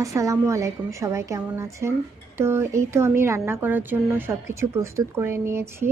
আসসালামু আলাইকুম, সবাই কেমন আছেন? তো এই তো আমি রান্না করার জন্য সব কিছু প্রস্তুত করে নিয়েছি।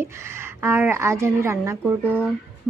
আর আজ আমি রান্না করব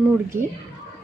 মুরগি।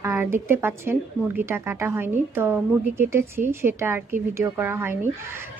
আর দেখতে পাচ্ছেন, মুরগিটা কাটা হয়নি। তো মুরগি কেটেছি, সেটা আর কি ভিডিও করা হয়নি।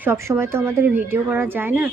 সব সময় তো আমাদের ভিডিও করা যায় না।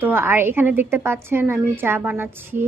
তো আর এখানে দেখতে পাচ্ছেন, আমি চা বানাচ্ছি।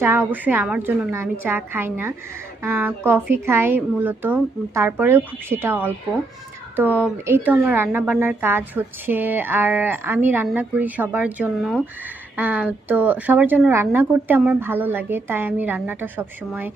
চা অবশ্যই আমার জন্য না, আমি চা খাই না। কফি খাই মূলত। তারপরেও খুব সেটা অল্প। তো এই তো আমার রান্না বান্নার কাজ হচ্ছে, আর আমি রান্না করি সবার জন্য। তো সবার জন্য রান্না করতে আমার ভালো লাগে, তাই আমি রান্নাটা সব সময়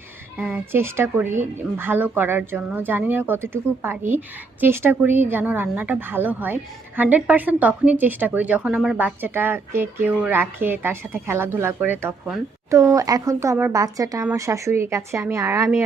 চেষ্টা করি ভালো করার জন্য। জানি না কতটুকু পারি, চেষ্টা করি যেন রান্নাটা ভালো হয়। হান্ড্রেড পার্সেন্ট তখনই চেষ্টা করি, যখন আমার বাচ্চাটাকে কেউ রাখে, তার সাথে খেলাধুলা করে তখন। তো এখন তো আমার বাচ্চাটা আমার শাশুড়ির কাছে, আমি আরামে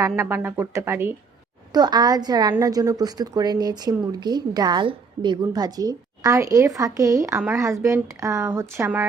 রান্না বান্না করতে পারি। তো আজ রান্নার জন্য প্রস্তুত করে নিয়েছি মুরগি, ডাল, বেগুন ভাজি। আর এর ফাঁকেই আমার হাজব্যান্ড হচ্ছে আমার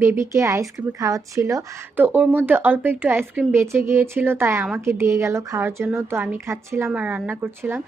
বেবিকে আইসক্রিম খাওয়াচ্ছিল। তো ওর মধ্যে অল্প একটু আইসক্রিম বেঁচে গিয়েছিল, তাই আমাকে দিয়ে গেল খাওয়ার জন্য। তো আমি খাচ্ছিলাম আর রান্না করছিলাম।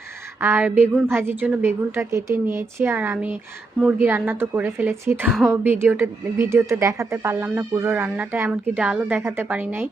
আর বেগুন ভাজির জন্য বেগুনটা কেটে নিয়েছি আর আমি মুরগি রান্না তো করে ফেলেছি। তো ভিডিওতে ভিডিওতে দেখাতে পারলাম না পুরো রান্নাটা, এমনকি ডালও দেখাতে পারি নাই।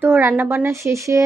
তো রান্নাবান্না শেষে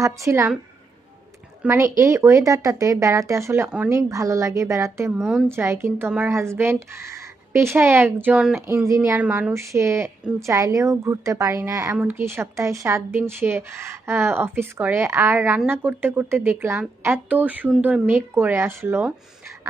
ভাবছিলাম মানে এই ওয়েদারটাতে বেড়াতে আসলে অনেক ভালো লাগে, বেড়াতে মন চায়। কিন্তু আমার হাজব্যান্ড পেশায় একজন ইঞ্জিনিয়ার মানুষ, সে চাইলেও ঘুরতে পারি না। এমনকি সপ্তাহে সাত দিন সে অফিস করে। আর রান্না করতে করতে দেখলাম, এত সুন্দর মেঘ করে আসলো।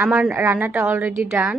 আমার রান্নাটা অলরেডি ডান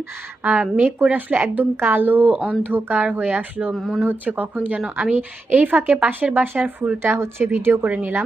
আর মেক করে আসলো একদম কালো, অন্ধকার হয়ে আসলো। মনে হচ্ছে কখন যেন আমি এই ফাঁকে পাশের বাসার ফুলটা হচ্ছে ভিডিও করে নিলাম।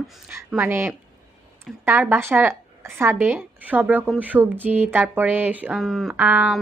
মানে তার বাসার ছাদে সব রকম সবজি, তারপরে আম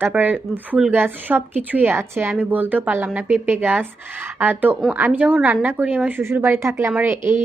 তারপরে ফুল গাছ সব কিছুই আছে। আমি বলতেও পারলাম না, পেঁপে গাছ। তো আমি যখন রান্না করি, আমার শ্বশুর বাড়ি থাকলে আমার এই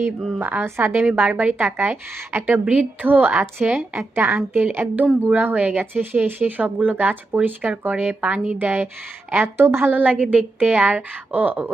ছাদে আমি বারবারই তাকাই। একটা বৃদ্ধ আছে, একটা আঙ্কেল, একদম বুড়া হয়ে গেছে। সে এসে সবগুলো গাছ পরিষ্কার করে, পানি দেয়। এত ভালো লাগে দেখতে আর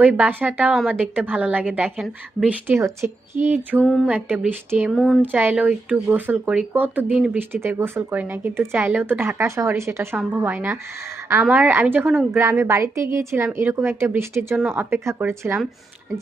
ওই বাসাটাও আমার দেখতে ভালো লাগে। দেখেন, বৃষ্টি হচ্ছে, কি ঝুম একটা বৃষ্টি। মন চাইলেও একটু গোসল করি। কতদিন বৃষ্টিতে গোসল করি না, কিন্তু চাইলেও তো ঢাকা শহরে সেটা সম্ভব হয় না। আমার, আমি যখন গ্রামে বাড়িতে গিয়েছিলাম, এরকম একটা বৃষ্টির জন্য অপেক্ষা করেছিলাম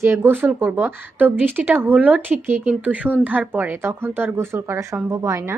যে গোসল করব। তো বৃষ্টিটা হলো ঠিকই, কিন্তু সন্ধ্যার পরে, তখন তো আর গোসল করা সম্ভব হয় না।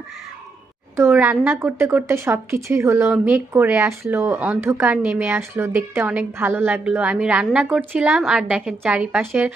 তো রান্না করতে করতে সব কিছুই হলো, মেঘ করে আসলো, অন্ধকার নেমে আসলো, দেখতে অনেক ভালো লাগল। আমি রান্না করছিলাম আর দেখেন চারিপাশের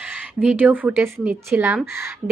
ভিডিও ফুটেজ নিচ্ছিলাম,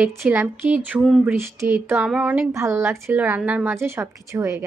দেখছিলাম কি ঝুম বৃষ্টি। তো আমার অনেক ভালো লাগছিল রান্নার মাঝে সব কিছু হয়ে গেল।